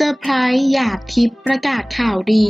ซอร์ไพรส์หยาดทิพย์ประกาศข่าวดี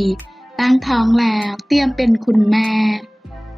ตั้งท้องแล้วเตรียมเป็นคุณแม่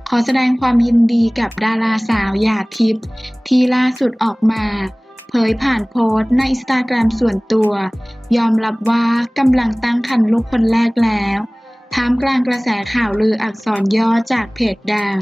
ขอแสดงความยินดีกับดาราสาวหยาดทิพย์ที่ล่าสุดออกมา เผยผ่านโพสต์ในอินสตาแกรมส่วนตัว ยอมรับว่ากำลังตั้งครรภ์ลูกคนแรกแล้วท่ามกลางกระแสข่าวลืออักษรย่อจากเพจดัง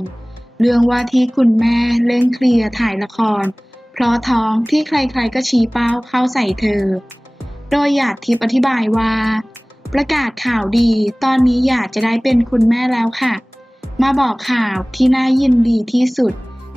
เรื่องว่าที่คุณแม่เร่งเคลียร์ถ่ายละคร เพราะท้องที่ใครๆก็ชี้เป้าเข้าใส่เธอ โดยหยาดทิพย์อธิบายว่า ประกาศข่าวดี ตอนนี้หยาดจะได้เป็นคุณแม่แล้วค่ะ มาบอกข่าวที่น่ายินดีที่สุด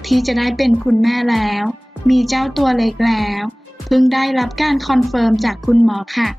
ที่จะได้เป็นคุณแม่แล้ว มีเจ้าตัวเล็กแล้วเพิ่งได้รับการคอนเฟิร์มจากคุณหมอค่ะ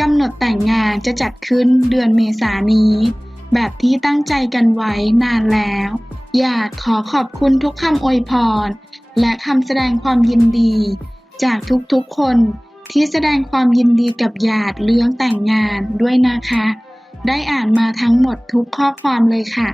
กำหนดแต่งงานจะจัดขึ้นเดือนเมษายนนี้ แบบที่ตั้งใจกันไว้นานแล้ว อยากขอขอบคุณทุกคำอวยพร และคำแสดงความยินดี จากทุกๆคน ที่แสดงความยินดีกับหยาดเรื่องแต่งงานด้วยนะคะ ได้อ่านมาทั้งหมดทุกข้อความเลยค่ะ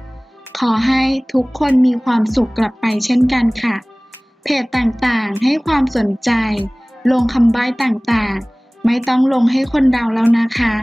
ขอให้ทุกคนมีความสุขกลับไปเช่นกันค่ะ เพจต่างๆ ให้ความสนใจ ลงคำใบ้ต่างๆ ไม่ต้องลงให้คนเดาแล้วนะคะ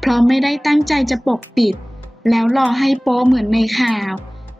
เพราะไม่ได้ตั้งใจจะปกปิด แล้วรอให้โป๊เหมือนในข่าว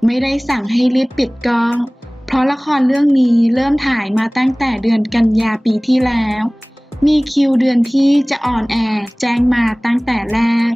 ไม่ได้สั่งให้รีบปิดกล้อง เพราะละครเรื่องนี้เริ่มถ่ายมาตั้งแต่เดือนกันยาปีที่แล้ว มีคิวเดือนที่จะออนแอร์แจ้งมาตั้งแต่แรก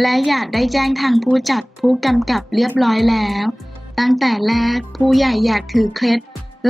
และอยากได้แจ้งทางผู้จัดผู้กำกับเรียบร้อยแล้ว ตั้งแต่แรกผู้ใหญ่อยากถือเคล็ด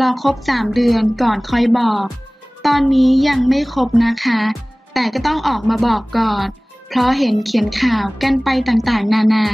รอครบ 3 เดือนก่อนค่อยบอก ตอนนี้ยังไม่ครบนะคะ แต่ก็ต้องออกมาบอกก่อน เพราะเห็นเขียนข่าวกันไปต่างๆ นานา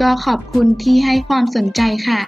ก็ขอบคุณที่ให้ความสนใจค่ะ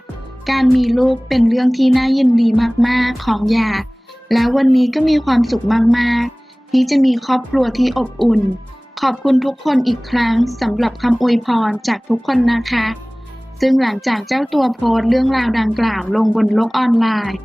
การมีลูกเป็นเรื่องที่น่ายินดีมากๆของหยาดแล้ววันนี้ก็มีความสุขมากๆ ที่จะมีครอบครัวที่อบอุ่น ขอบคุณทุกคนอีกครั้งสำหรับคำอวยพรจากทุกคนนะคะ ซึ่งหลังจากเจ้าตัวโพสต์เรื่องราวดังกล่าวลงบนโลกออนไลน์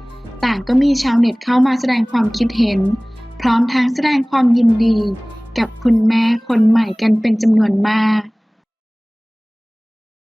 ต่างก็มีชาวเน็ตเข้ามาแสดงความคิดเห็น พร้อมทั้งแสดงความยินดี กับคุณแม่คนใหม่กันเป็นจำนวนมาก